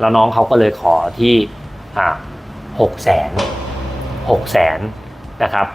แล้วน้องเขาก็เลยขอที่หกแสนหกแสนนะครับ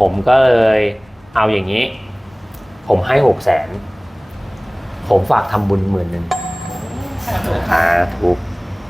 ผมก็เลยเอาอย่างนี้ ผมให้หกแสนผมฝากทำบุญหมื่นหนึ่งอ่าถูก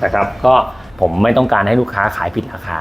นะครับ ก็ผมไม่ต้องการให้ลูกค้าขายผิดราคา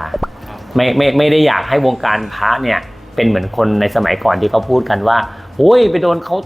ไม่ไม่ไม่ได้อยากให้วงการพระเนี่ย เป็นเหมือนคนในสมัยก่อนที่เขาพูดกันว่าโอ้ยไปโดนเขา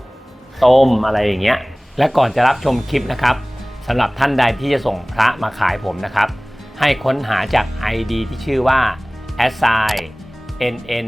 ต้มอะไรอย่างเงี้ย และก่อนจะรับชมคลิปนะครับ สำหรับท่านใดที่จะส่งพระมาขายผมนะครับ ให้ค้นหาจาก ID ที่ชื่อว่า a s i nn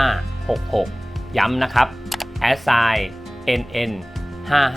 5566 ย้ำนะครับ a s i nn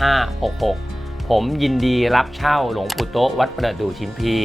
5566 ผมยินดีรับเช่าหลวงปู่โตวัดประดู่ชิมพี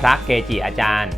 พระเกจิอาจารย์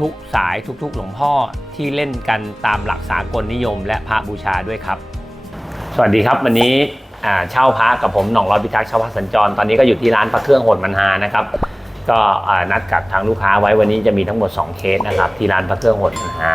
ทุกๆสายทุกๆ หลวงพ่อที่เล่นกันตามหลักสากลนิยมและพระบูชาด้วยครับ สวัสดีครับวันนี้ เช่าพระกับผมหน่องรอยพิทักษ์เช่าพระสัญจรตอนนี้ก็อยู่ที่ร้านพระเครื่องโหดมันฮานะครับก็นัดกับทางลูกค้าไว้วันนี้จะมีทั้งหมด 2 เคสนะครับที่ร้านพระเครื่องโหดมันฮา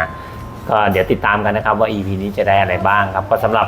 ก็เดี๋ยวติดตามกันนะครับว่า EP นี้จะได้อะไรบ้างครับก็สำหรับ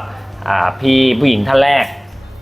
พี่ผู้หญิงท่านแรก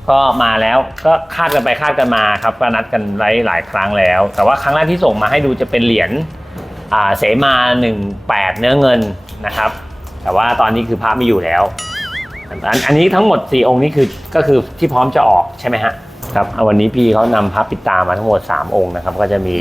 ก็มาแล้วก็คาดกันไปคาดกันมาครับก็นัดกันไว้หลายครั้งแล้ว แต่ว่าครั้งแรกที่ส่งมาให้ดูจะเป็นเหรียญอ่าเสมา 18 เนื้อเงินนะครับ แต่ว่าตอนนี้คือพระไม่อยู่แล้ว อันอันนี้ทั้งหมด 4 องค์นี้คือก็คือที่พร้อมจะออกใช่ไหมฮะครับเอาวันนี้พี่เขานำพระปิดตามาทั้งหมด 3 องค์นะครับ ก็จะมี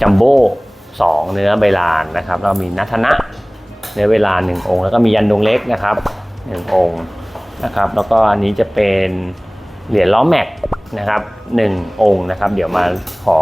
จัมโบ้สองเนื้อใบลานนะครับแล้วมีนัทนะเนื้อเวลาหนึ่งองค์ แล้วก็มียันดงเล็กนะครับหนึ่งองค์นะครับ แล้วก็อันนี้จะเป็นเหรียญล้อแม็กนะครับหนึ่งองค์นะครับ เดี๋ยวมาขอ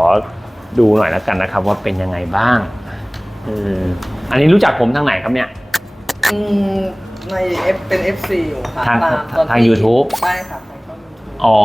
ดูหน่อยแล้วกันนะครับ ว่าเป็นยังไงบ้างอืมอันนี้รู้จักผมทางไหนครับเนี่ย อืม ใน F เป็น FC อยู่ค่ะทางตามตอนทางที่ YouTube ใช่ค่ะทางช่อง YouTube อ๋อ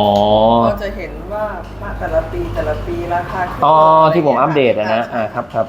ก็จะเห็นว่าพระแต่ละปีแต่ละปีราคาขึ้นอ๋อลงที่ผมอัปเดตอะนะใช่อ่าครับครับ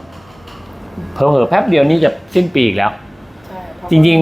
เพิ่มๆแป๊บเดียวนี่จะสิ้นปีอีกแล้ว ใช่เพาะจริง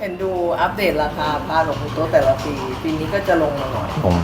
เห็นดูอัปเดตราคาพระหลวงปู่โตะแต่ละปี ปีนี้ก็จะลงมาหน่อยๆ ผม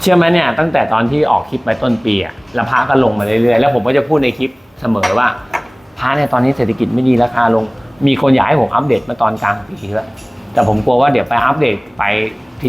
เชื่อไหมเนี่ย ตั้งแต่ตอนที่ออกคลิปไปต้นปีอะแล้วพระก็ลงมาเรื่อยๆ แล้วผมก็จะพูดในคลิปเสมอว่าพระเนี่ยตอนนี้เศรษฐกิจไม่ดีราคาลง มีคนอยากให้ผมอัปเดตมาตอนกลางปีแล้วแต่ผมกลัวว่าเดี๋ยวไปอัปเดตไป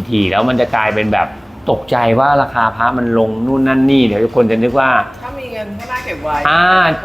ทีๆแล้วมันจะกลายเป็นแบบตกใจว่าราคาพระมันลงนู่นนั่นนี่เดี๋ยวคนจะนึกว่า ถ้ามีเงินก็น่าเก็บไว้อ่า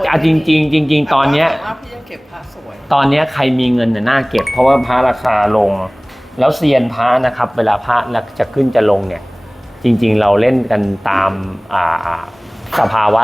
อะจริงๆจริง ๆ ตอนเนี้ยแต่ว่าพี่ยังเก็บพระสวย ตอนเนี้ยใครมีเงินน่ะน่าเก็บ เพราะว่าพระราคาลง แล้วเซียนพระนะครับ เวลาพระจะขึ้นจะลงเนี่ย จริง ๆ เราเล่นกันตามอ่าอ่าสภาวะ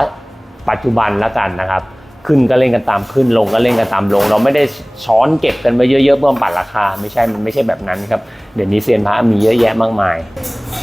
ปัจจุบันแล้วกันนะครับ ขึ้นก็เล่นกันตามขึ้นลงก็เล่นกันตามลง เราไม่ได้ช้อนเก็บกันไปเยอะๆเพื่อปั่นราคา ไม่ใช่มันไม่ใช่แบบนั้นครับเดี๋ยวนี้เซียนพระมีเยอะแยะมากมาย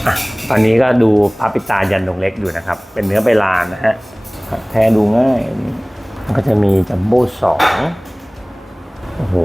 อะตอนนี้ก็ดูพระปิตายันดงเล็กอยู่นะครับ เป็นเนื้อใบลานนะฮะแท้ดูง่ายอันนี้มันก็จะมีจัมโบ้สองโอ้โห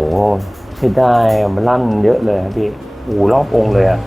ใช้ได้อะมันลั่นเยอะเลยครับพี่โอ้โหรอบองค์เลยอะ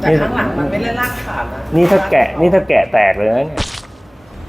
แต่ข้างหลังมันไม่ได้ลากขาดนะนี่ถ้าแกะนี่ถ้าแกะแตกเลยนะเนี่ย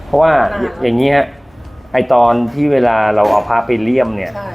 เพราะว่าน่ารักอย่างนี้ฮะ ไอตอนที่เวลาเราเอาผ้าไปเลี่ยมเนี่ย ใช่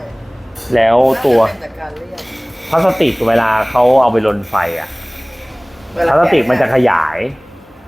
แล้วตัวน่าจะเป็นจากการเรียกพลาสติกเวลาเขาเอาไปลนไฟอะเวพลาลาสติกมันจะแขยาย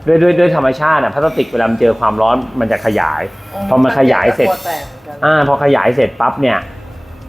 ด้วยด้วยด้วยธรรมชาติอะพลาสติกเวลามันเจอความร้อนมันจะขยาย พอมันขยายเสร็จ ตัวแตกเหมือนกันอ่าพอขยายเสร็จปั๊บเนี่ย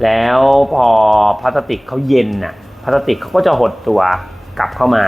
แล้วพอพลาสติกเขาเย็นน่ะพลาสติกเขาก็จะหดตัวกลับเข้ามา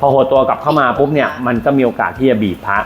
พอหดตัวกลับเข้ามาปุ๊บเนี่ย มันก็มีโอกาสที่จะบีบพระ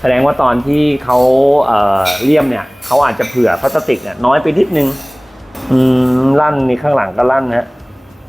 แสดงว่าตอนที่เขาเอ่อเลี่ยมเนี่ยเขาอาจจะเผื่อพลาสติกเนี่ยน้อยไปนิดนึง อืมลั่นนี่ข้างหลังก็ลั่นนะฮะ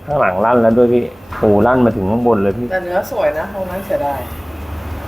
ข้างหลังลั่นแล้วด้วยพี่โอ้ลั่นมาถึงข้างบนเลยพี่แต่เนื้อสวยนะตรงนั้นเสียดาย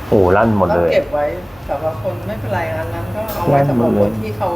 โอ้ลั่นหมดต้อเลงยเก็บไว้สำหรับคนไม่เป็นไรอันนั้นก็เอาไว้สำหรับคนที่เขา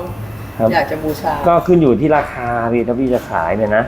ครับอยากจะบูชา ก็ขึ้นอยู่ที่ราคาพี่ถ้าพี่จะขายเนี่ยนะ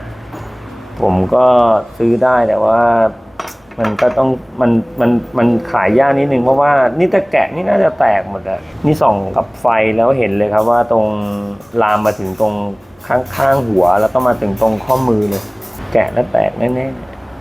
ผมก็ซื้อได้แต่ว่า มันก็ต้องมันมันมันขายยากนิดนึงเพราะว่านี่ตะแกะนี่น่าจะแตกหมดอะนี่ส่องกับไฟแล้วเห็นเลยครับว่าตรงลามมาถึงตรงข้างข้างหัว แล้วก็มาถึงตรงข้อมือเลย แกะแล้วแตกแน่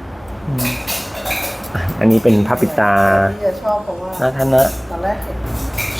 ๆอืมอะอันนี้เป็นพระปิดตาที่จะชอบเพราะว่านะท่านนะตอนแรกเห็น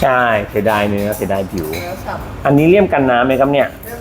ใช่เสียดายเนื้อเสียดายผิวเนื้อสับอันนี้เลี่ยมกันน้ำไหมครับเนี่ย เรื่อง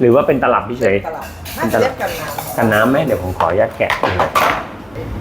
หรือว่าเป็นตลับเฉยตลาดน่าจะเรียกกันนะกันน้ำไหมเดี๋ยวผมขออนุญาตแกะดู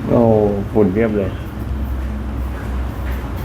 โอ้ฝุ่นเรียบเลย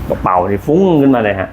กระเป๋านี่ฟุ้งขึ้นมาเลยฮะ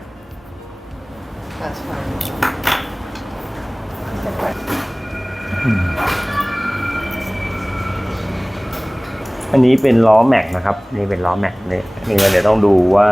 อันนี้เป็นล้อแม็กนะครับ นี่เป็นล้อแม็กเนี่นี่เดี๋ยวต้องดูว่า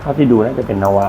เท่าที่ดูน่าจะเป็นนวะ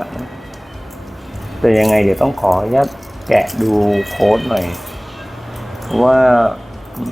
แต่ยังไงเดี๋ยวต้องขออนุญาตแกะดูโค้ดหน่อย ว่าอื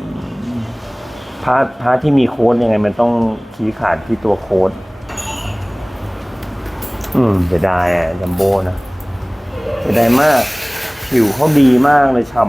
ม พาร์ทพาร์ทที่มีโค้ดยังไงมันต้องชี้ขาดที่ตัวโค้ด อืมเสียดายอะจัมโบ้นะเสียดายมาก ผิวเขาดีมากเลยช่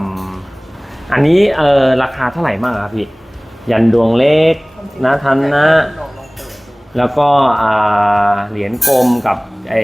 ำอันนี้เออราคาเท่าไหร่มากครับพี่ ยันดวงเล็กนะทันนะลองลองเปิดดูแล้วก็อ่าเหรียญกลมกับไอ้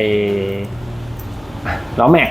ล้อแม็ก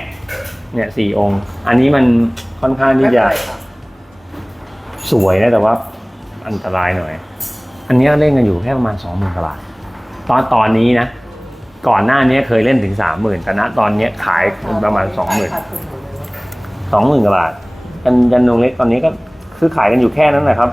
เนี่ยสี่องค์ อันนี้มันค่อนข้างที่จะไม่เป็นไรครับสวยนะแต่ว่า อันตรายหน่อย อันนี้เล่นกันอยู่แค่ประมาณสองหมื่นกว่าบาทตอนตอนนี้นะ ก่อนหน้านี้เคยเล่นถึงสามหมื่นแต่ณตอนนี้ขายประมาณสองหมื่นสองหมื่นกว่าบาทกันยันดวงเล็กตอนนี้ก็ซื้อขายกันอยู่แค่นั้นแหละครับ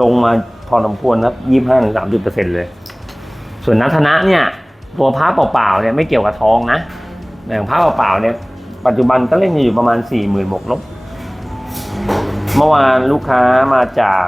ลงมาพอสมควรครับยี่ห้าถึงสามสิบเปอร์เซ็นเลย ส่วนนัทนะเนี่ยตัวพระเปล่าๆเนี่ยไม่เกี่ยวกับทองนะอย่างพระเปล่าๆเนี่ยปัจจุบันก็เล่นอยู่ประมาณสี่หมื่นบวกลบเมื่อวานลูกค้ามาจาก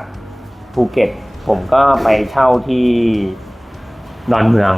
ภูเก็ต ผมก็ไปเช่าที่ดอนเมือง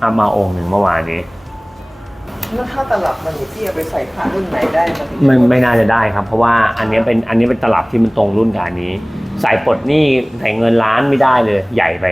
เอามาองค์หนึ่งเมื่อวานนี้ แล้วถ้าตลับมันพี่เอาไปใส่ผ้ารุ่นไหนได้นะพี่ไม่ไม่น่าจะได้ครับ เพราะว่าอันนี้เป็นอันนี้เป็นตลับที่มันตรงรุ่นกับอันนี้ สายปลดหนี่ใส่เงินล้านไม่ได้เลย ใหญ่ไป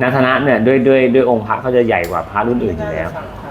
นัทนะเนี่ยด้วยด้วยด้วยองค์พระเขาจะใหญ่กว่าพระรุ่นอื่นอยู่แล้วไม่น่าจะสั่งท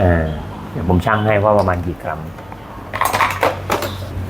เออเดี๋ยวผมชั่งให้ว่าประมาณกี่กรัม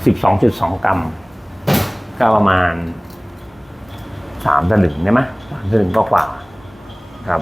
สิบสองจุดสองกรัมก็ประมาณ สามสลึงได้ไหมสามสลึงก็กว่าๆครับ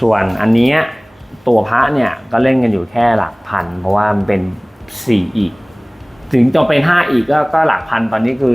ส่วนอันเนี้ยตัวพระเนี่ยก็เล่นกันอยู่แค่หลักพัน เพราะว่ามันเป็นสี่อีก ถึงจะเป็นห้าอีกก็ก็หลักพันตอนนี้คือ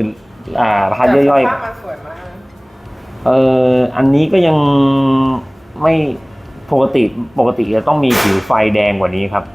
อ่าำพันย่อยแต่สภาพมันสวยมากนะๆเอออันนี้ก็ยังไม่ปกติปกติจะต้องมีผิวไฟแดงกว่านี้ครับ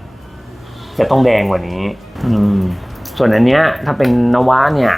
จะต้องแดงกว่านี้ อืม ส่วนอันเนี้ย ถ้าเป็นนวะเนี่ย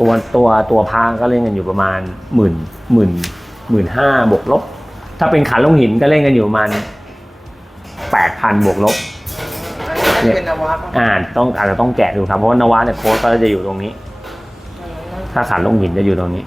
ตัวตัวตัวพางก็เล่นกันอยู่ประมาณหมื่นหมื่นหมื่นห้าบวกลบ ถ้าเป็นขันลงหินก็เล่นกันอยู่ประมาณแปดพันบวกลบอันนี้น่าจะเป็นนวะป่ะอ่าต้องอาจจะต้องแกะดูครับเพราะว่านวะเนี่ยโค้ดก็จะอยู่ตรงนี้ ถ้าขันลงหินจะอยู่ตรงนี้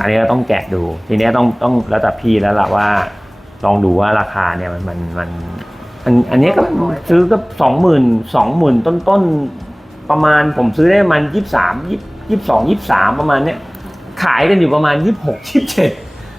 อันนี้เราต้องแกะดู ทีเนี้ยต้องต้องแล้วแต่พี่แล้วล่ะว่า ลองดูว่าราคาเนี่ยมันมันมันอันอันเนี้ยก็ซื้อก็สองหมื่นสองหมื่นต้นต้นๆประมาณผมซื้อได้ประมาณยี่สามยี่ ยี่สองยี่สามประมาณเนี้ยขายกันอยู่ประมาณยี่หกยี่เจ็ด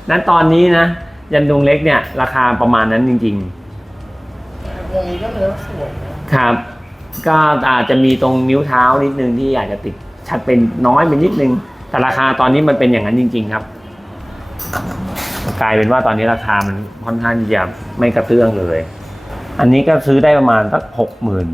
นั้นตอนนี้นะ ยันดงเล็กเนี่ย ราคาประมาณนั้นจริงๆวงนี้ก็เนื้อสวยนะครับ ก็อาจจะมีตรงนิ้วเท้านิดนึงที่อาจจะติดชัดเป็นน้อยไปนิดนึง แต่ราคาตอนนี้มันเป็นอย่างนั้นจริง ๆ ครับ กลายเป็นว่าตอนนี้ราคามันค่อนข้างที่จะไม่กระเตื้องเลย อันนี้ก็ซื้อได้ประมาณสักหกหมื่น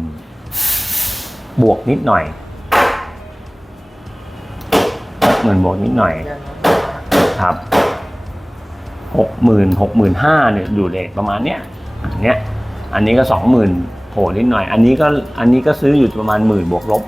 บวกนิดหน่อย หกหมื่นบวกนิดหน่อยยันนะครับหกหมื่นหกหมื่นห้าเนี่ยอยู่เลยประมาณเนี้ยอันเนี้ย อันนี้ก็สองหมื่นโผล่นิดหน่อย อันนี้ก็อันนี้ก็ซื้ออยู่ประมาณหมื่นบวกลบ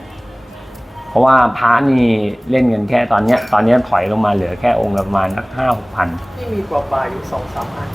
เพราะว่าพระนี่เล่นกันแค่ตอนเนี้ย ตอนเนี้ยถอยลงมาเหลือแค่องค์ละประมาณสักห้าหกพันที่มีปลาปลาอยู่สองสามอัน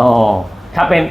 อ๋อถ้าเป็น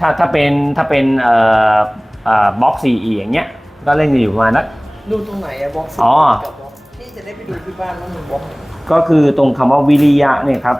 ถ้าถ้าเป็นถ้าเป็นเอ่อเอ่อบล็อกซีอย่างเงี้ย ก็เล่นกันอยู่ประมาณนักดูตรงไหนอะบล็อกอ๋อกับบล็อ กพี่จะได้ไปดูที่บ้านว่ามันบล็อกไหนก็คือตรงคำว่าวิริยะเนี่ยครับ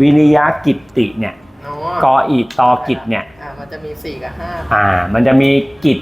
วิริยะกิตติเนี่ยอ๋อกออีตอกิจเนี่ย อ่ามันจะมีสี่กับห้าอ่า มันจะมีกิจ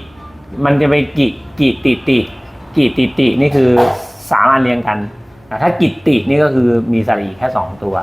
มันจะไปกิกิติติกิติตินี่คือสามอันเรียงกันแต่ถ้ากิตตินี่ก็คือมีสรีแค่สองตัว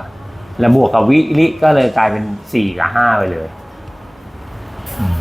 แล้วบวกกับวิริก็เลยกลายเป็นสี่กับห้าไปเลยอืม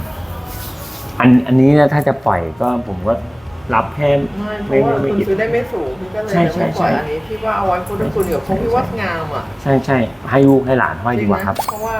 อันอันนี้นะถ้าจะปล่อยก็ผมก็ รับแค่ไม่เพราะว่าไม่คุณไม่ซื้อได้ไม่สูงพี่ก็เลยใช่ใช่ไม่ปล่อยใช่ อันนี้พี่ว่าเอาไว้พุทธคุณเดี๋ยวเพราะพี่ว่างามอะใช่ใช่ให้ลูกให้หลานห้อยดีกว่าครับ จงนะเพราะว่า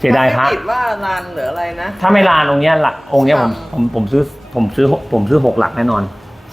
เสียดายพระ ไม่ติดว่าลานหรืออะไรนะ ถ้าไม่ลานองค์เนี้ยหลักองค์เนี้ยผมผมผมซื้อผมซื้อผมซื้อหกหลักแน่นอน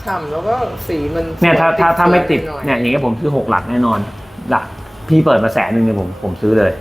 ฉ่ำแล้วก็สีมันเนี่ยถ้าถ้าถ้าไม่ติดหน่อยเนี่ยอย่างเงี้ยผมซื้อหกหลักแน่นอนหลักพี่เปิดมาแสนหนึ่งเนี่ยผมผมซื้อเลย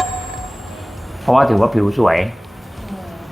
เพราะว่าถือว่าผิวสวย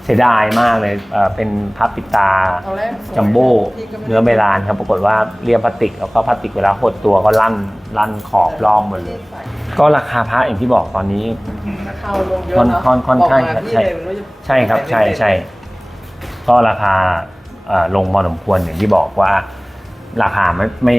เสียดายมากเลยเอ่อเป็นพับปิดตา ตอนแรกสวยจัมโบ้พี่ก็ไม่เนื้อเมลานครับปรากฏว่าเรียบพลาสติก แล้วก็พลาสติกเวลาหดตัวก็ลั่นลั่นขอบรอบหมดเลย ก็ราคาพระอย่างที่บอกตอนนี้เข้าลงเยอะค่อนเนาะค่อนค่อนบอกข้างมาใช่พี่เลยไม่รู้จะใช่ครับใช่ใช่ก็ราคาเอ่อลงพอสมควรอย่างที่บอกว่า ราคาไม่ไม่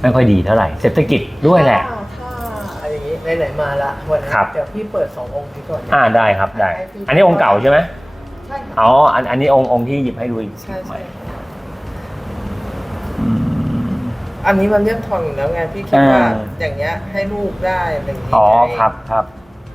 ไม่ค่อยดีเท่าไหร่ เศรษฐกิจด้วยแหละถ้าถ้าอะไรอย่างงี้ ไหนๆมาละวันนี้ครับ เดี๋ยวพี่เปิดสององค์นี้ก่อนนะ อ่าได้ครับได้อันนี้องค์เก่าใช่ไหมใช่ค่ะอ๋ออันอันนี้องค์องค์ที่หยิบให้ดูอีกใช่ใหม่ใช่อันนี้มันเลี่ยมทองอยู่แล้วไงพี่คิดว่าอ่า อย่างเงี้ยให้ลูกได้อะไรอย่างเงี้ยอ๋อครับครับ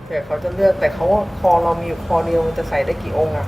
แต่เขาจะเลือกแต่เขาว่าคอเรามีอยู่คอเดียวมันจะใส่ได้กี่องค์อะ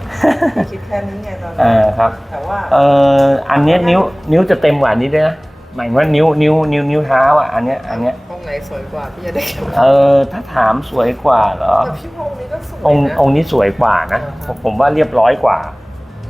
พี่คิดแค่นี้ไงตอนเอนั้นอครับ แต่ว่าเอ่ออันเนี้ยนิ้วนิ้วจะเต็มกว่านี้ด้วยนะหมายถึงว่านิ้วนิ้วนิ้วนิ้วเท้าอะอันเนี้ยอันเนี้ยห้ องไหนสวยกว่าพี่จะได้เก็บเออถ้าถามสวยกว่าเหรอแต่พี่ว่าองค์นี้ก็สวยองค์นะองค์นี้สวยกว่านะอ่าฮะผมผมว่าเรียบร้อยกว่า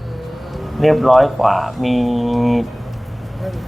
อืมเรียบร้อยกว่า มี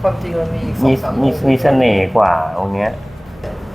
ความจริงมันมีอีกสอมีงสามมีองค์มีเสน่ห์กว่าองค์เนี้ย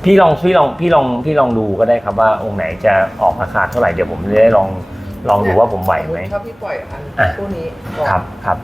พี่ลองพี่ลองพี่ลองพี่ลองดูก็ได้ครับว่าองค์ไหนจะออกราคาเท่าไหร่เดี๋ยวผมจะได้ลองลองดูว่าผมไหวไหม ถ้าพี่ปล่อยอันอะคู่นี้ก่อนครับครับ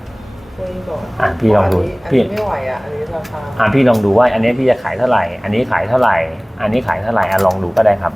คู่นี้ก่อนอะพี่ลองดูนนี้อันพี่นี้ไม่ไหวอะ อันนี้ราคาอะพี่ลองดูว่าอันนี้พี่จะขายเท่าไหร่ อันนี้ขายเท่าไหร่ อันนี้ขายเท่าไหร่อะลองดูก็ได้ครับ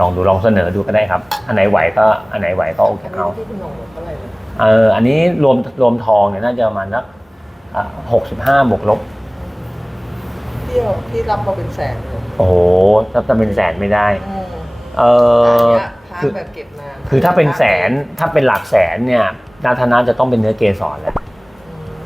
ลองดูลองเสนอดูก็ได้ครับ อันไหนไหวก็อันไหนไหวก็โอเคอันนี้เอา ที่คุณหน่องบอกเท่าไหร่นะเอออันนี้รวมรวมทองเนี่ยน่าจะประมาณสักหกสิบห้าบวกลบ พี่เอาพี่รับมาเป็นแสนเลยโอ้โหถ้าจะเป็นแสนไม่ได้ อืมเออันอเนี้ยทานคือแบบเก็บนานคือถ้าเป็นแสนถ้าเป็นหลักแสนเนี่ยนาธนาจะต้องเป็นเนื้อเกสรแหละอืม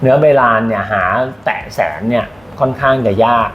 เนื้อเบลานเนี่ยหาแตะแสนเนี่ยค่อนข้างจะยาก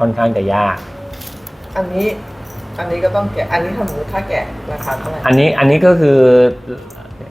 ค่อนข้างจะยาก อันนี้อันนี้ก็ต้องแกะ อันนี้ถ้าสมมติถ้าแกะราคาเท่าไหร่อันนี้อันนี้ก็คือ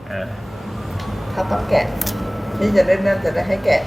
เอ่อถ้าต้องแกะพี่จะได้นั่นจะได้ให้แกะ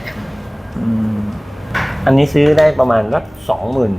อืมอันนี้ซื้อได้ประมาณสักสองหมื่น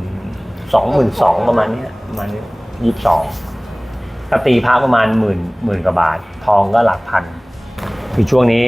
สองหมื่นสองประมาณเนี้ยประมาณยี่สิบสองกตีพระประมาณหมื่นหมื่นกว่าบาท ทองก็หลักพันคือช่วงนี้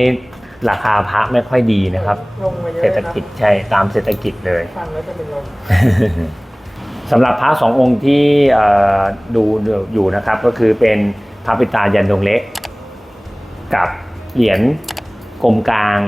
ราคาพระไม่ค่อยดีนะครับ ลงมาเยอะเศรษฐกิจใช่ตามเศรษฐกิจเลย ฟังแล้วจะเป็นลมสำหรับพระสององค์ที่เอ่อดูอยู่นะครับก็คือเป็นพระปิตายันดงเล็ก กับเหรียญกลมกลาง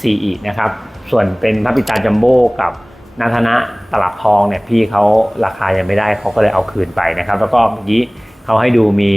ซีอีนะครับ ส่วนเป็นพระปิตาจัมโบ้กับนาธนะตลับทองเนี่ยพี่เขาราคายังไม่ได้เขาก็เลยเอาคืนไปนะครับ แล้วก็เมื่อกี้เขาให้ดูมี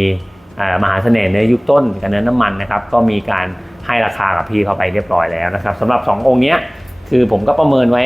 เอ่อมหาเสน่ห์เนื้อยุคต้นกับเนื้อน้ำมันนะครับ ก็มีการ ให้ราคากับพี่เขาไปเรียบร้อยแล้วนะครับสำหรับสององค์เนี้ยคือผมก็ประเมินไว้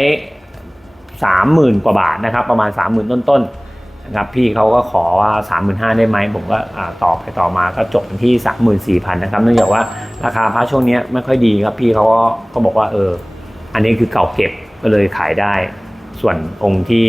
สามหมื่นกว่าบาทนะครับ ประมาณสามหมื่นต้นๆนะครับพี่เขาก็ขอว่าสามหมื่นห้าได้ไหมผมก็ตอบไปต่อมาก็จบที่สามหมื่นสี่พันนะครับเนื่องจากว่าราคาพระช่วงเนี้ยไม่ค่อยดีครับพี่เขาก็ก็บอกว่าเอออันนี้คือเก่าเก็บก็เลยขายได้ ส่วนองค์ที่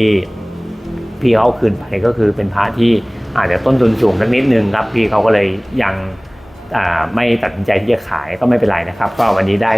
พี่เขาคืนไปก็คือเป็นพระที่อาจจะต้นทุนสูงสักนิดนึงครับพี่เขาก็เลยยัง ไม่ตัดสินใจที่จะขายก็ไม่เป็นไรนะครับ ก็วันนี้ได้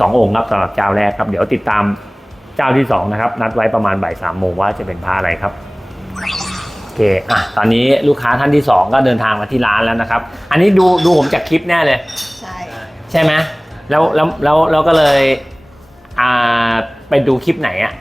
สององค์ครับสำหรับเจ้าแรกครับ เดี๋ยวติดตามเจ้าที่สองนะครับนัดไว้ประมาณบ่ายสามโมงว่าจะเป็นผ้าอะไรครับโอเคอะตอนนี้ลูกค้าท่านที่สองก็เดินทางมาที่ร้านแล้วนะครับ อันนี้ดูดูผมจากคลิปแน่เลย ใช่ใช่ไหมแล้วแล้วแล้วแล้วก็เลยอ่าไปดูคลิปไหนอะ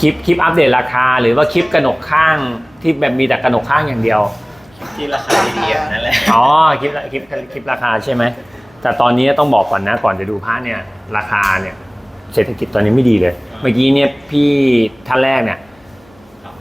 คลิปคลิปอัปเดตราคา หรือว่าคลิปกระหนกข้างที่แบบมีแต่กระหนกข้างอย่างเดียว ที่ราคาดีๆอย่างนั่นแหละ อ๋อคลิปคลิปคลิปราคาใช่ไหม แต่ตอนนี้ต้องบอกก่อนนะก่อนจะดูผ้าเนี่ยราคาเนี่ยเศรษฐกิจตอนนี้ไม่ดีเลย เมื่อกี้เนี่ยพี่ท่านแรกเนี่ย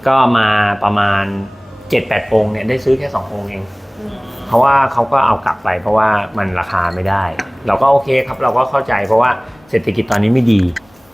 ก็มาประมาณ7จ็ดแปดองค์เนี่ยได้ซื้อแค่สององค์เอง เพราะว่าเขาก็เอากลับไป เพราะว่ามันราคาไม่ได้ เราก็โอเคครับเราก็เข้าใจเพราะว่าเศรษฐกิจตอนนี้ไม่ดี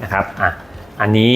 นะครับอะอันนี้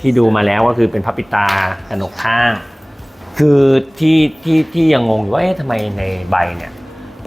ที่ดูมาแล้วก็คือเป็นพระปิตากระหนกข้าง คือที่ที่ที่ยังงงอยู่ว่าเอ๊ะทำไมในใบเนี่ย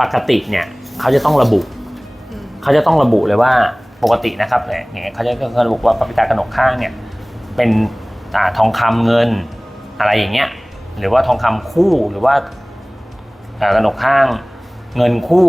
ปกติเนี่ยเขาจะต้องระบุ เขาจะต้องระบุเลยว่าปกตินะครับเนี่ยอย่างเงี้ยเขาจะระบุว่าพระปิตากนกข้างเนี่ยเป็นอ่าทองคำเงินอะไรอย่างเงี้ยหรือว่าทองคำคู่หรือว่าอ่ากนกข้างเงินคู่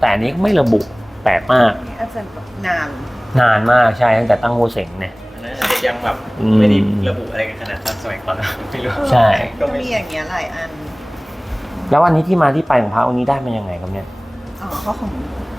แต่อันนี้ไม่ระบุแปลกมากอาจารย์นานนานมากใช่ตั้งแต่ตั้งโมเสงเนี่ย ยังแบบอืมไม่ได้ระบุอะไรกันขนาดนั้นสมัยก่อนนะไม่รู้ใช่ ก็ก็ไม่มีอย่างเงี้ยหลายอันแล้ววันนี้ที่มาที่ไปของพระองค์นี้ได้มายังไงครับเนี่ยอ๋อเขาของ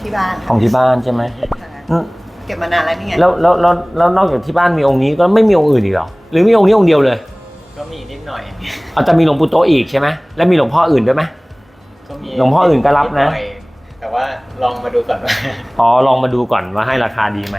ที่บ้านของที่บ้านใช่ไหมค่ะอืมเก็บมานานแล้วนี่ไงแล้วแล้วแล้วแล้วนอกจากที่บ้านมีองค์นี้ก็ไม่มีองค์อื่นอีกเหรอหรือมีองค์นี้องค์เดียวเลยก็มีนิดหน่อย เอาจะมีหลวงปู่โตะอีกใช่ไหมแล้วมีหลวงพ่ออื่นด้วยไหม ก็มีหลวงพ่ออื่นก็รับนะ ดหอยแต่ว่าลองมาดูก่อนว่าอ๋อลองมาดูก่อนว่าให้ราคาดีไหม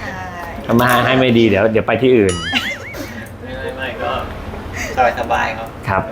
ใช่ ถ้าไม่ให้ให้ไม่ดีเดี๋ยวเดี๋ยวไปที่อื่น ไม่ไม่ไม่ก็สบายสบายๆครับ ครับ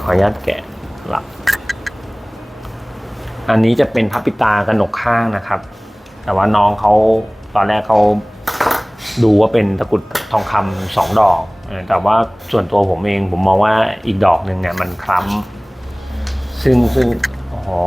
ขออนุญาตแกะหลับ อันนี้จะเป็นพับปิตากระหนกข้างนะครับ แต่ว่าน้องเขาตอนแรกเขาดูว่าเป็นตะกรุดทองคำสองดอกเออแต่ว่าส่วนตัวผมเองผมมองว่าอีกดอกหนึ่งเนี่ยมันคล้ำซึ่งซึ่งอ๋อ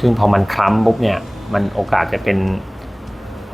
ซึ่งพอมันคล้ำปุ๊บเนี่ย มันโอกาสจะเป็น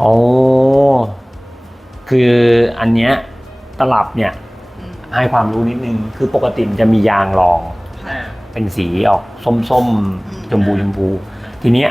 อ๋อคืออันเนี้ยตลับเนี่ยอืมให้ความรู้นิดนึง คือปกติมันจะมียางรอง ค่ะ เป็นสีออกส้มอืมๆชมพูชมพู ทีเนี้ย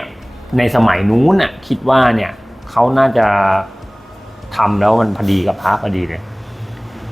ในสมัยนู้นน่ะคิดว่าเนี่ยเขาน่าจะทำแล้วมันพอดีกับพระพอดีเลย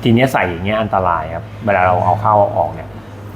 ทีเนี้ยใส่อย่างเงี้ยอันตรายครับ เวลาเราเอาเข้าเอาออกเนี่ย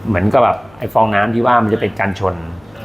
เหมือนกับแบบไอ้ฟองน้ำที่ว่ามันจะเป็นการชน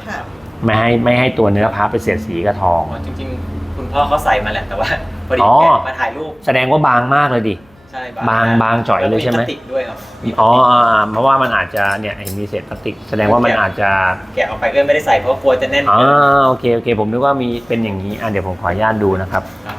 ค่ะ ไม่ให้ไม่ให้ตัวเนื้อพระไปเสียดสีกับทองอ๋อจริงๆ คุณพ่อเขาใส่มาแหละแต่ว่าพอดีอ๋อ แกะมาถ่ายรูปแสดงว่าบางมากเลยดิ ใช่บางบางจ่อยเลยใช่ไหม แวพาสติกด้วยครับอ๋ออ่าเพราะว่ามันอาจจะเนี่ยเห็นมีเศษพลาสติก แสดงว่ามันอาจจะแกะออกไปก็ไม่ได้ใส่เพราะว่ากลัวจะแน่นอ่าโอเคโอเค ผมนึกว่ามีเป็นอย่างนี้อะเดี๋ยวผมขออนุญาตดูนะครับ ครับ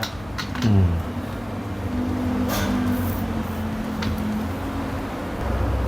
อืม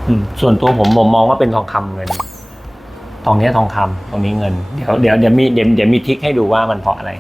อืม ส่วนตัวผมผมมองว่าเป็นทองคำเงิน ตรงเนี้ยทองคำตรงนี้เงิน เดี๋ยวเดี๋ยวเดี๋ยวมีเดี๋ยวเดี๋ยวมีทริคให้ดูว่ามันเพราะอะไร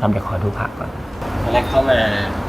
ทำไปขอดูผักก่อนตอนแรกเข้ามา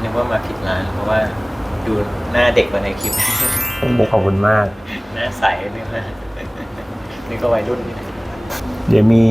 นึกว่ามาผิดร้านเพราะว่าดูหน้าเด็กกว่าในคลิปโอ้โหขอบคุณมาก หน้าใสนึกว่านี่ก็วัยรุ่นนี่นะเดี๋ยวมี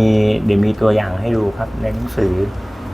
เดี๋ยวมีตัวอย่างให้ดูครับในหนังสือ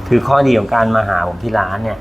คือข้อดีของการมาหาผมที่ร้านเนี่ย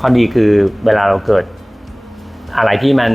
ข้อดีคือเวลาเราเกิด อะไรที่มัน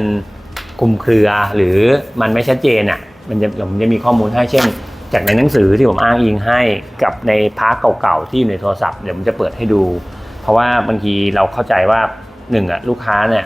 คลุมเครือหรือมันไม่ชัดเจนอะ มันจะผมจะมีข้อมูลให้เช่น จากในหนังสือที่ผมอ้างอิงให้กับในพาร์ทเก่าๆที่อยู่ในโทรศัพท์เดี๋ยวผมจะเปิดให้ดู เพราะว่าบางทีเราเข้าใจว่าหนึ่งอะลูกค้าเนี่ย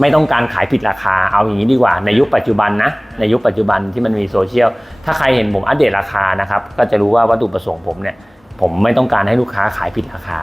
ไม่ต้องการขายผิดราคาเอาอย่างนี้ดีกว่าในยุคปัจจุบันนะในยุคปัจจุบันที่มันมีโซเชียลถ้าใครเห็นผมอัปเดตราคานะครับก็จะรู้ว่าวัตถุประสงค์ผมเนี่ยผมไม่ต้องการให้ลูกค้าขายผิดราคา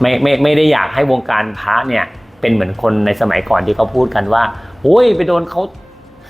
ไม่ไม่ไม่ได้อยากให้วงการพระเนี่ยเป็นเหมือนคนในสมัยก่อนที่เขาพูดกันว่าโอ้ยไปโดนเขา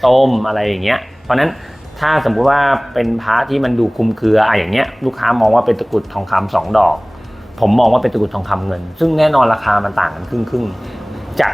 ต้มอะไรอย่างเงี้ยเพราะนั้น ถ้าสมมุติว่าเป็นพระที่มันดูคุมเครืออะอย่างเงี้ยลูกค้ามองว่าเป็นตะกรุดทองคำสองดอก ผมมองว่าเป็นตะกรุดทองคำเงิน ซึ่งแน่นอนราคามันต่างกันครึ่งครึ่งจาก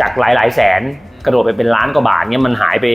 จากหลายหลายแสนกระโดดไปเป็นล้านกว่าบาทเนี่ยมันหายไป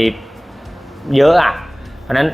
เยอะอะ เพราะฉะนั้น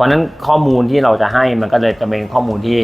วันนั้นข้อมูลที่เราจะให้มันก็เลยจะเป็นข้อมูลที่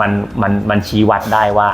มันมันมันชี้วัดได้ว่า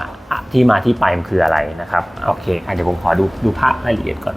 ที่มาที่ไปมันคืออะไรนะครับ โอเคเดี๋ยวผมขอดูดูภาพรายละเอียดก่อน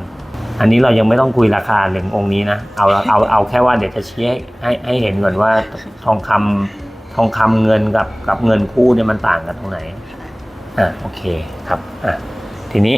อันนี้เรายังไม่ต้องคุยราคาหรียญองค์นี้นะเอาเอาเอาแค่ว่าเดี๋ยวจะชี้ให้ให้ให้เห็นก่อนว่าทองคำทองคำเงินกับกับเงินคู่เนี่ยมันต่างกันตรงไหนอ่าโอเคครับอะทีนี้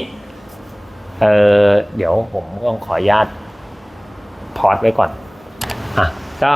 เออเดี๋ยวผมต้องขออนุญาตพอดไว้ก่อนอะก็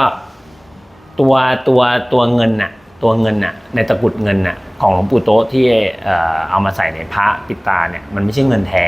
ตัวตัวตัวเงินน่ะตัวเงินน่ะในตะกุดเงินน่ะของหลวงปู่โต๊ะที่เอ่อเอามาใส่ในพระปิดตาเนี่ยมันไม่ใช่เงินแท้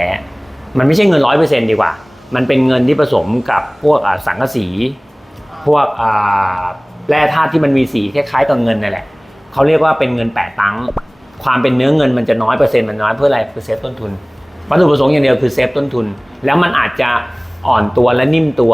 มันไม่ใช่เงินร้อยเปอร์เซ็นดีกว่า มันเป็นเงินที่ผสมกับพวกสังกะสี พวกแร่ธาตุที่มันมีสีคล้ายๆกับเงินนั่นแหละเขาเรียกว่าเป็นเงินแปะตังค์ความเป็นเนื้อเงินมันจะน้อยเปอร์เซ็นต์มันน้อยเพื่ออะไรเพื่อเซฟต้นทุนวัตถุประสงค์อย่างเดียวคือเซฟต้นทุน แล้วมันอาจจะอ่อนตัวและนิ่มตัว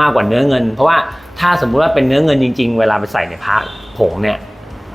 มากกว่าเนื้อเงิน เพราะว่าถ้าสมมุติว่าเป็นเนื้อเงินจริง ๆ เวลาไปใส่ในพระผงเนี่ย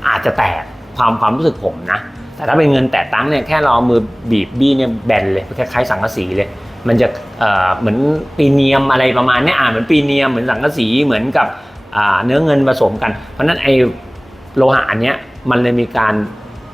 อาจจะแตกความความรู้สึกผมนะ แต่ถ้าเป็นเงินแตะตังเนี่ยแค่เราเอามือบีบบี้เนี่ยแบนเลยคล้ายๆสังกะสีเลย มันจะเอ่อเหมือนปีเนียมอะไรประมาณเนี้ยอ่านเหมือนปีเนียมเหมือนสังกะสีเหมือนกับอ่าเนื้อเงินผสมกัน เพราะนั้นไอโลหะอันเนี้ยมันเลยมีการ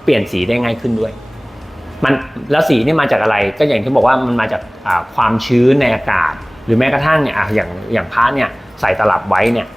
เปลี่ยนสีได้ง่ายขึ้นด้วย มันแล้วสีนี่มาจากอะไรก็อย่างที่บอกว่ามันมาจากความชื้นในอากาศ หรือแม้กระทั่งเนี่ยอะอย่างอย่างพระเนี่ยใส่ตลับไว้เนี่ย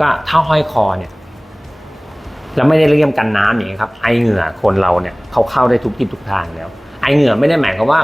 ก็ถ้าห้อยคอเนี่ย แล้วไม่ได้เลี่ยมกันน้ำอย่างนี้ครับไอเหงื่อคนเราเนี่ยเขาเข้าได้ทุกทิศทุกทางแล้ว ไอเหงื่อไม่ได้หมายความว่า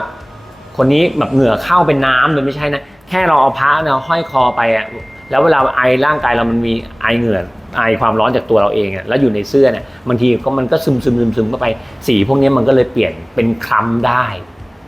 คนนี้แบบเหงื่อเข้าเป็นน้ำเลยไม่ใช่นะแค่เราเอาผ้าเนี่ยห้อยคอไปอะแล้วเวลาไอร่างกายเรามันมีไอเหงื่อไอความร้อนจากตัวเราเองอะแล้วอยู่ในเสื้อเนี่ยบางทีก็มันก็ซึมซึมซึมซึมเข้าไปสีพวกนี้มันก็เลยเปลี่ยนเป็นคล้ำได้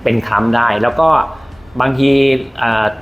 เป็นคล้ำได้ แล้วก็บางที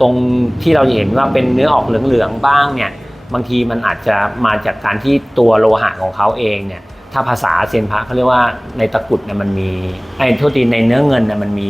ตรงที่เราเห็นว่าเป็นเนื้อออกเหลืองๆบ้างเนี่ย บางทีมันอาจจะมาจากการที่ตัวโลหะของเขาเองเนี่ยถ้าภาษาเซียนพระเขาเรียกว่าในตะกุดเนี่ยมันมีไอ้โทษทีในเนื้อเงินเนี่ยมันมี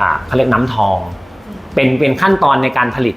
อ่าเขาเรียกน้ำทอง เป็นเป็นขั้นตอนในการผลิต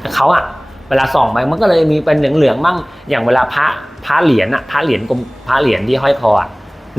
แต่เขาอะเวลาส่องไปมันก็เลยมีเป็นเหลืองๆบ้างอย่างเวลาพระพระเหรียญอะพระเหรียญกลมพระเหรียญที่ห้อยคออะ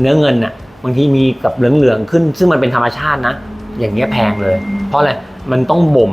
เนื้อเงินอะบางทีมีกับเหลืองๆขึ้น ซึ่งมันเป็นธรรมชาตินะอย่างเงี้ยแพงเลย เพราะอะไรมันต้องบ่ม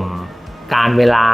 การเวลา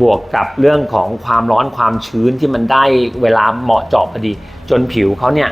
บวกกับเรื่องของความร้อนความชื้นที่มันได้เวลาเหมาะเจาะพอดี จนผิวเขาเนี่ย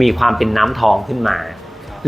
มีความเป็นน้ำทองขึ้นมา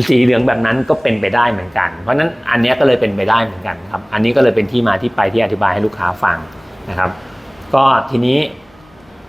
สีเหลืองแบบนั้นก็เป็นไปได้เหมือนกัน เพราะฉะนั้นอันนี้ก็เลยเป็นไปได้เหมือนกันครับ อันนี้ก็เลยเป็นที่มาที่ไปที่อธิบายให้ลูกค้าฟังนะครับ ก็ทีนี้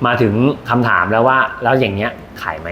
มาถึงคำถามแล้วว่า แล้วอย่างเงี้ยขายไหม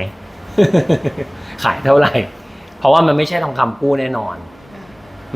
ขายเท่าไหร่ เพราะว่ามันไม่ใช่ทองคำคู่แน่นอน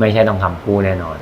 ไม่ใช่ทองคำคู่แน่นอน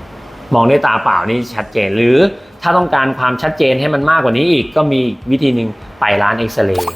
มองด้วยตาเปล่านี่ชัดเจนหรือ ถ้าต้องการความชัดเจนให้มันมากกว่านี้อีก ก็มีวิธีหนึ่งไปร้านเอ็กซเรย์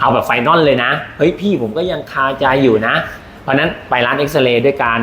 เอาแบบไฟนอลเลยนะ เฮ้ยพี่ผมก็ยังคาใจอยู่นะ เพราะนั้นไปร้านเอ็กซเรย์ด้วยกัน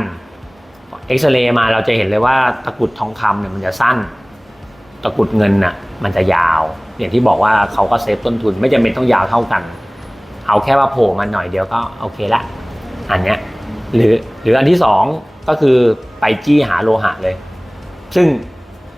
เอ็กซเรย์มาเราจะเห็นเลยว่าตะกุดทองคำเนี่ยมันจะสั้น ตะกุดเงินน่ะมันจะยาว อย่างที่บอกว่าเขาก็เซฟต้นทุนไม่จำเป็นต้องยาวเท่ากัน เอาแค่ว่าโผล่มาหน่อยเดียวก็โอเคละ อันเนี้ยหรือหรืออันที่สองก็คือไปจี้หาโลหะเลย ซึ่ง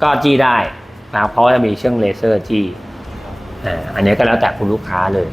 ก็จี้ได้นะครับเพราะว่าจะมีเครื่องเลเซอร์จี้อ่าอันเนี้ยก็แล้วแต่คุณลูกค้าเลย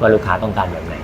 ว่าลูกค้าต้องการแบบไหน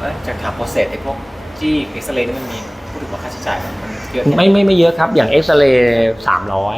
ว่าจากถามโปรเซสไอ้พวกจี้เอ็กซเรย์นี่มันมีพูดถึงว่าค่าใช้จ่ายมันเยอะแค่หนไม่ไม่ไม่เยอะครับอย่างเอ็กซเรย์สามร้อย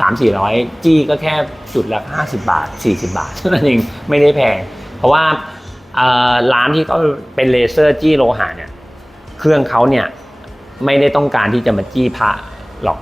สามสี่ร้อยจี้ก็แค่จุดละห้าสิบาทสี่สิบาทเท่านั้นเองไม่ได้แพง เพราะว่าเอ่อร้านที่เขาเป็นเลเซอร์จี้โลหะเนี่ยเครื่องเขาเนี่ยไม่ได้ต้องการที่จะมาจี้พระหรอก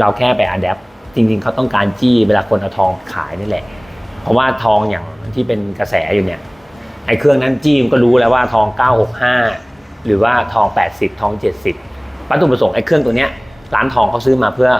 เราแค่ไปอัดแอป จริง ๆเขาต้องการจี้เวลาคนเอาทองขายนี่แหละ เพราะว่าทองอย่างที่เป็นกระแสอยู่เนี่ยไอ้เครื่องนั้นจี้มันก็รู้แล้วว่าทอง 965 หรือว่าทอง 80 ทอง 70วัตถุประสงค์ไอ้เครื่องตัวเนี้ยร้านทองเขาซื้อมาเพื่อ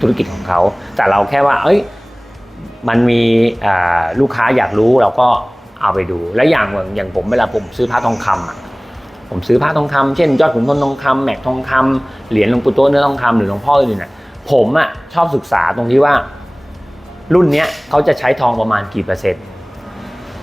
ธุรกิจของเขา แต่เราแค่ว่า เอ้ย มันมีลูกค้าอยากรู้เราก็เอาไปดู และอย่างอย่างผมเวลาผมซื้อพระทองคำอะผมซื้อพระทองคำเช่นยอดขุนพลทองคำแหมกทองคำเหรียญหลวงปู่โตเนื้อทองคำหรือหลวงพ่ออื่นน่ะ ผมอะชอบศึกษาตรงที่ว่า รุ่นเนี้ยเขาจะใช้ทองประมาณกี่เปอร์เซ็นต์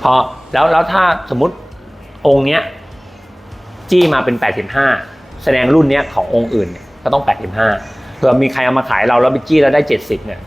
พอแล้วแล้วถ้าสมมติองค์เนี้ยจี้มาเป็น 85 แสดงรุ่นเนี้ยขององค์อื่นเนี่ยก็ต้อง 85เผื่อมีใครเอามาขายเราแล้วไปจี้แล้วได้ 70เนี่ย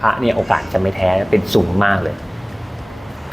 พระเนี่ยโอกาสจะไม่แท้เป็นสูงมากเลย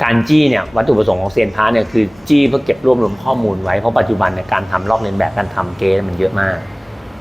การจี้เนี่ยวัตถุประสงค์ของเซียนพระเนี่ยคือจี้เพื่อเก็บรวบรวมข้อมูลไว้เพราะปัจจุบันเนี่ยการทำลอกเลียนแบบการทำเกมันเยอะมาก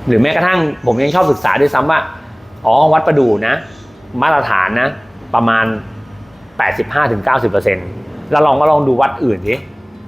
หรือแม้กระทั่งผมยังชอบศึกษาด้วยซ้ำว่า อ๋อวัดประดูนะ มาตรฐานนะ ประมาณ 85-90%แล้วลองก็ลองดูวัดอื่นสิ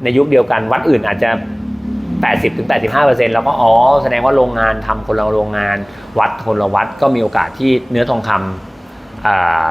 ในยุคเดียวกันวัดอื่นอาจจะ 80-85%แล้วก็อ๋อแสดงว่าโรงงานทำคนละโรงงาน วัดคนละวัดก็มีโอกาสที่เนื้อทองคำอ่า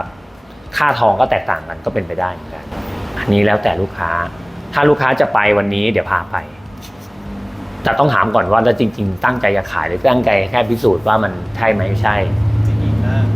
ค่าทองก็แตกต่างกันก็เป็นไปได้เหมือนกันอันนี้แล้วแต่ลูกค้า ถ้าลูกค้าจะไปวันนี้เดี๋ยวพาไปแต่ต้องถามก่อนว่าแล้วจริง ๆ ตั้งใจจะขายหรือตั้งใจแค่พิสูจน์ว่ามันใช่ไหมไม่ใช่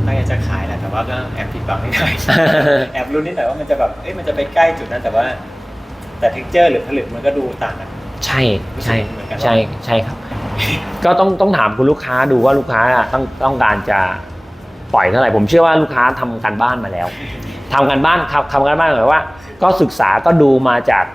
ตั้งใจจะขายแหละแต่ว่าก็แอบผิดหวังนิดหน่อย แอบรู้นิดหน่อยว่ามันจะแบบเอ้ยมันจะไปใกล้จุดนั้นแต่ว่า แต่เท็กเจอร์หรือผลึกมันก็ดูต่างกัน ใช่ใช่เหมือนกันใช่ใช่ครับ ก็ต้องต้องถามคุณลูกค้าดูว่าลูกค้าต้องต้องการจะปล่อยเท่าไหร่ผมเชื่อว่าลูกค้าทำการบ้านมาแล้วทำการบ้านทำทำการบ้านหมายว่า ก็ศึกษาก็ดูมาจาก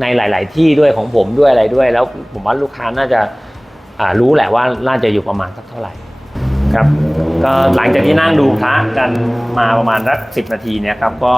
ในหลาย ๆ ที่ด้วยของผมด้วยอะไรด้วย แล้วผมว่าลูกค้าน่าจะอ่ารู้แหละว่าน่าจะอยู่ประมาณสักเท่าไหร่ ครับก็หลังจากที่นั่งดูพระกันมาประมาณสักสินาทีเนี่ยครับก็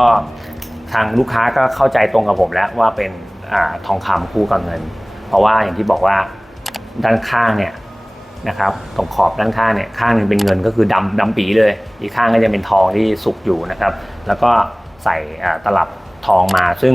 ทางลูกค้าก็เข้าใจตรงกับผมแล้วว่าเป็นอทองคำคู่กับเงิน เพราะว่าอย่างที่บอกว่าด้านข้างเนี่ยนะครับตรงขอบด้านข้างเนี่ยข้างหนึงเป็นเงินก็คือดำดำปีเลย อีกข้างก็จะเป็นทองที่สุกอยู่นะครับ แล้วก็ใส่ตลับทองมา ซึ่ง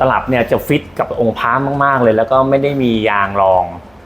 ตลับเนี่ยจะฟิตกับองค์พระมาก ๆ เลย แล้วก็ไม่ได้มียางรอง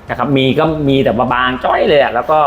นะครับมีก็มีแต่บางๆจ้อยเลยอะแล้วก็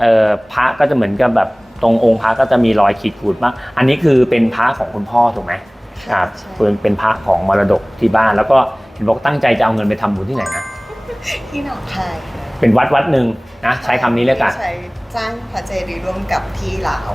เอ่อพระก็จะเหมือนกับแบบตรงองค์พระก็จะมีรอยขีดขูดมากอันนี้คือเป็นพระของคุณพ่อถูกไหมครับใช่เป็นเป็นพระของมรดกที่บ้าน แล้วก็เห็นบอกตั้งใจจะเอาเงินไปทำบุญที่ไหนนะที่หนองคายค่ะเป็นวัดวัดหนึ่งนะใช้คำนี้แล้วกันใช้สร้างพระเจดีย์ร่วมกับที่ลาว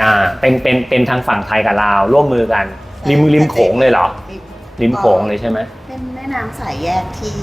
อ่าเป็นเป็นเป็นทางฝั่งไทยกับลาวร่วมมือกันริมริมโขงเลยเหรอริมริมโขงเลยใช่ไหมเป็นแม่น้ำสายแยกที่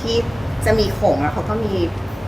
ที่ จะมีโขงแล้วเขาก็มี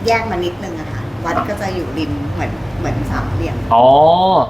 แยกมานิดนึงอะค่ะวัดก็จะอยู่ริมเหมือนเหมือนสามเหลี่ยมอ๋อ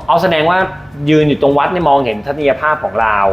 เอาแสดงว่ายืนอยู่ตรงวัดนี่มองเห็นทัศนียภาพของลาว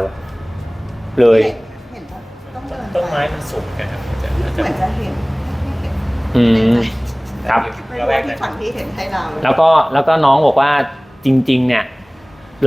เลย เห็นเห็นปะต้องเดินปต้นไม้มันสูงกันครับจะจะเหมือนจะเห็นอืม ครับ ไม่ระรู้แวว่ากนั้ที่นฝั่งที่เห็นให้เราแล้วก็แล้วก็น้องบอกว่าจริง ๆ เนี่ย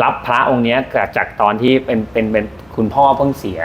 รับพระองค์เนี้ยจากจากตอนที่เป็นเป็นเป็นคุณพ่อเพิ่งเสีย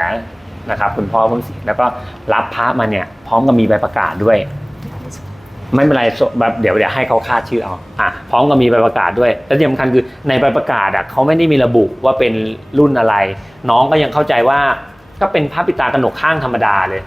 นะครับคุณพ่อเพิ่งเสียแล้วก็รับพระมาเนี่ยพร้อมกับมีใบประกาศด้วย ไม่เป็นไรแบบเดี๋ยวเดี๋ยวให้เขาคาดชื่อเอาอะพร้อมกับมีใบประกาศด้วยและที่สำคัญคือในใบประกาศอะเขาไม่ได้มีระบุว่าเป็นรุ่นอะไร น้องก็ยังเข้าใจว่าก็เป็นพระปิตากระหนกข้างธรรมดาเลย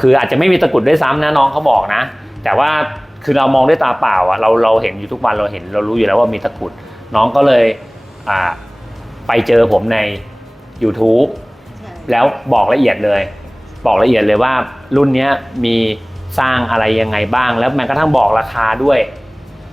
คืออาจจะไม่มีตะกุดด้วยซ้ำนะน้องเขาบอกนะ แต่ว่าคือเรามองด้วยตาเปล่าอะเราเราเห็นอยู่ทุกวันเราเห็นเรารู้อยู่แล้วว่ามีตะกุด น้องก็เลยอ่าไปเจอผมใน YouTube แล้วบอกละเอียดเลย บอกละเอียดเลยว่ารุ่นนี้มีสร้างอะไรยังไงบ้าง แล้วแม้กระทั่งบอกราคาด้วย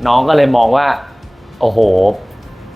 น้องก็เลยมองว่า โอ้โห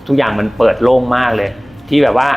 ทุกอย่างมันเปิดโล่งมากเลย ที่แบบว่า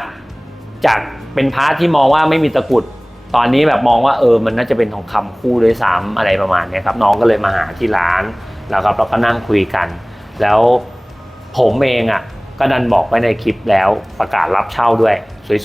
จากเป็นพาร์ทที่มองว่าไม่มีตะกรุดตอนนี้แบบมองว่าเออมันน่าจะเป็นทองคำคู่ด้วยซ้ำอะไรประมาณนี้ครับ น้องก็เลยมาหาที่ร้านแล้วครับเราก็นั่งคุยกัน แล้วผมเองอะก็ดันบอกไว้ในคลิปแล้วประกาศรับเช่าด้วย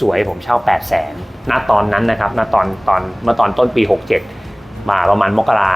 สวยๆ ผมเช่า 8 0 0แสนณตอนนั้นนะครับณตอนตอนเมื่อตอนต้นปี 67 มาประมาณมกรา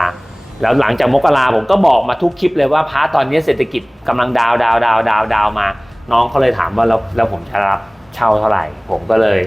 แล้วหลังจากมกราผมก็บอกมาทุกคลิปเลยว่าพาร์ตอนนี้เศรษฐกิจกำลังดาวดาวดาวดาวดาวมา น้องเขาเลยถามว่าแล้วแล้วผมจะรับเช่าเท่าไหร่ ผมก็เลย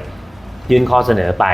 ยื่นข้อเสนอไป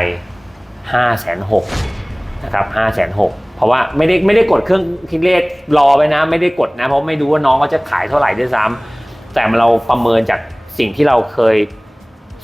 5 6 0 0 0นะครับ5 6 0 0 0เพราะว่าไม่ได้ไม่ได้กดเครื่องคิดเลขรอไว้นะ ไม่ได้กดนะ เพราะไม่รู้ว่าน้องเขาจะขายเท่าไหร่ด้วยซ้ำแต่เราประเมินจากสิ่งที่เราเคย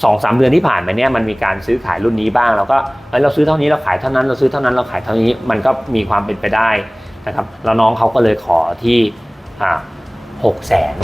สองสามเดือนที่ผ่านมาเนี่ยมันมีการซื้อขายรุ่นนี้บ้างแล้วก็เอ้ยเราซื้อเท่านี้เราขายเท่านั้นเราซื้อเท่านั้นเราขายเท่านี้มันก็มีความเป็นไปได้นะครับแล้วน้องเขาก็เลยขอที่อ่าหกแสน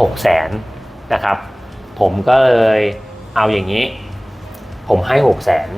หกแสนนะครับ ผมก็เลยเอาอย่างนี้ ผมให้หกแสน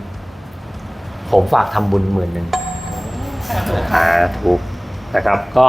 ผมฝากทำบุญหมื่นหนึ่งอ่าถูกนะครับ ก็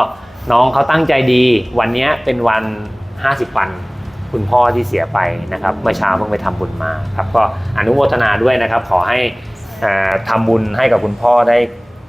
น้องเขาตั้งใจดีวันเนี้ยเป็นวัน 50 วัน คุณพ่อที่เสียไปนะครับเมื่อเช้าเพิ่งไปทำบุญมาครับก็อนุโมทนาด้วยนะครับ ขอให้เอ่อทำบุญให้กับคุณพ่อได้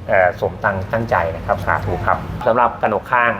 เอ่อสมตั้งตั้งใจนะครับสาธุครับสำหรับกระหนกข้าง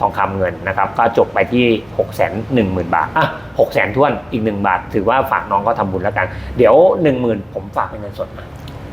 ทองคำเงินนะครับก็จบไปที่6กแสนหนึ่งหมื่นบาทอะหกแสนท้วนอีก 1 บาท ถือว่าฝากน้องก็ทำบุญแล้วกัน เดี๋ยว 1 0,000 ผมฝากเป็นเงินสดมา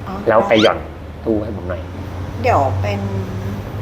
อ๋อแล้วไปหย่อนตู้ให้ผมหน่อย เดี๋ยวเป็น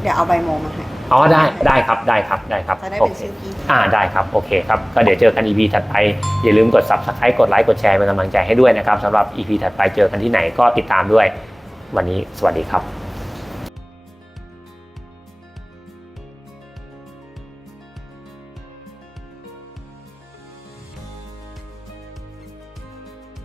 เดี๋ยวเอาใบโมมาให้อ๋อได้ได้ครับได้ครับได้ครับจะได้โอเป็นเคชื่อพี่ อ่าได้ครับโอเคครับก็เดี๋ยวเจอกัน EP ถัดไป อย่าลืมกด subscribe กดไลค์กดแชร์เป็นกำลังใจให้ด้วยนะครับสำหรับ EP ถัดไปเจอกันที่ไหนก็ติดตามด้วย วันนี้สวัสดีครับ